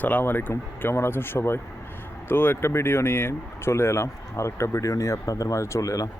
সালাম আলাইকুম। কেমন আছেন সবাই? তো একটা ভিডিও নিয়ে চলে এলাম। আর একটা ভিডিও নিয়ে আপনাদের মাঝে চলে এলাম।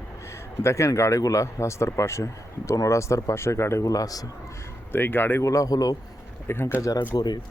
দেখেন গাড়িগুলা রাস্তার পাশে, দোনো রাস্তার পাশে গাড়িগুলো আছে। তো এই গাড়িগুলা হলো এখানকার যারা গরিব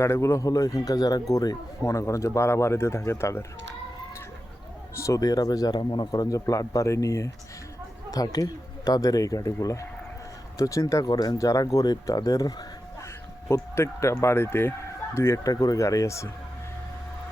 গাড়িগুলো হলো এখানকার যারা গরিব, মনে করেন যে বাড়া বাড়িতে থাকে তাদের। সৌদি আরবে যারা মনে করেন যে প্লাট বাড়ি নিয়ে থাকে, তাদের এই গাড়িগুলা। তো চিন্তা করেন, যারা গরিব তাদের প্রত্যেকটা বাড়িতে দুই একটা করে গাড়ি আছে।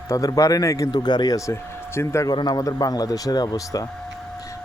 তাদের বাড়ি নেই কিন্তু গাড়ি আছে। চিন্তা করেন আমাদের বাংলাদেশের অবস্থা।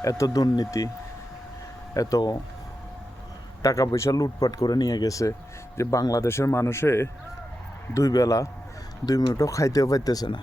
এত দুর্নীতি, এত টাকা পয়সা লুটপাট করে নিয়ে গেছে যে বাংলাদেশের মানুষে দুই বেলা দুই মিনিটও খাইতেও পাইতেছে না।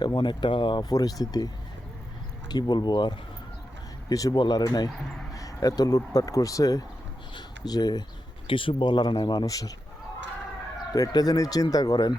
এমন একটা পরিস্থিতি, কি বলব আর? কিছু বলার নাই। এত লুটপাট করছে যে কিছু বলার নাই মানুষের। তো একটা জিনিস চিন্তা করেন,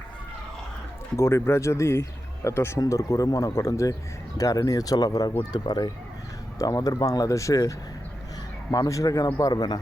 গরিবরা যদি এত সুন্দর করে মনে করেন যে গাড়ি নিয়ে চলাফেরা করতে পারে, তো আমাদের বাংলাদেশের মানুষেরা কেন পারবে না?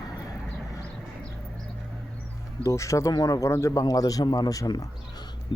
দোষটা তো মনে করেন যে বাংলাদেশের মানুষের না।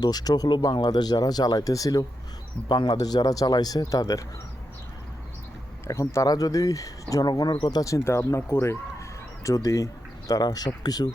দোষটা হলো বাংলাদেশ যারা চালাইতেছিল, বাংলাদেশ যারা চালাইছে তাদের। এখন তারা যদি জনগণের কথা চিন্তা ভাবনা করে, যদি তারা সব কিছু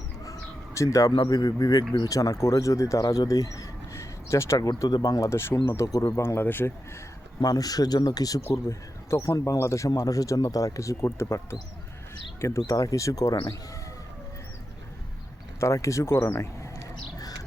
চিন্তা ভাবনা বিবে- বিবেক বিবেচনা করে যদি তারা যদি চেষ্টা করতো যে বাংলাদেশ উন্নত করবে, বাংলাদেশে মানুষের জন্য কিছু করবে, তখন বাংলাদেশের মানুষের জন্য তারা কিছু করতে পারতো। কিন্তু তারা কিছু করে নাই। তারা কিছু করে নাই।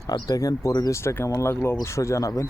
আর দেখেন পরিবেশটা কেমন লাগল অবশ্যই জানাবেন।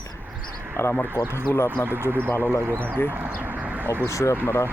আর আমার কথাগুলো আপনাদের যদি ভালো লাগে থাকে, অবশ্যই আপনারা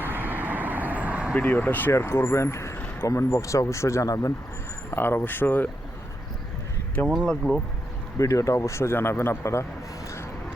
ভিডিওটা শেয়ার করবেন। কমেন্ট বক্সে অবশ্যই জানাবেন। আর অবশ্যই কেমন লাগল ভিডিওটা অবশ্যই জানাবেন আপনারা।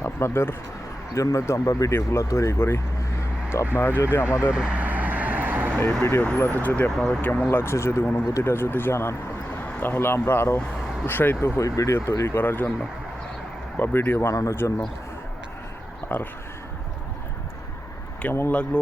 আপনাদের জন্য তো আমরা ভিডিওগুলো তৈরি করি। তো আপনারা যদি আমাদের এই ভিডিওগুলোতে যদি আপনাদের কেমন লাগছে, যদি অনুভূতিটা যদি জানান, তাহলে আমরা আরও উৎসাহিত হই ভিডিও তৈরি করার জন্য বা ভিডিও বানানোর জন্য। আর কেমন লাগল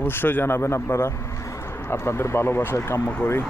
অবশ্যই জানাবেন আপনারা। আপনাদের ভালোবাসায় কাম্য করি।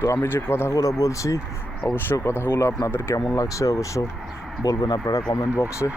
তো আমি যে কথাগুলো বলছি, অবশ্য কথাগুলো আপনাদের কেমন লাগছে অবশ্য বলবেন আপনারা কমেন্ট বক্সে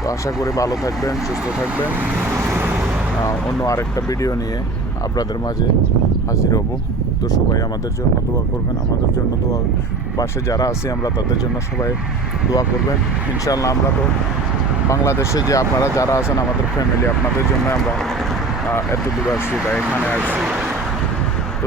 তো আশা করি ভালো থাকবেন, সুস্থ থাকবেন। অন্য আরেকটা ভিডিও নিয়ে আপনাদের মাঝে হাজির হব। তো সবাই আমাদের জন্য দোয়া করবেন, আমাদের জন্য দোয়া, পাশে যারা আছি আমরা তাদের জন্য সবাই দোয়া করবেন। ইনশাল্লাহ আমরা তো বাংলাদেশে যে আপনারা যারা আছেন, আমাদের ফ্যামিলি আপনাদের জন্য আমরা এত দূর আসছি বা এখানে আসছি। তো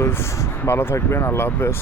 ভালো থাকবেন, আল্লাহ হাফেজ।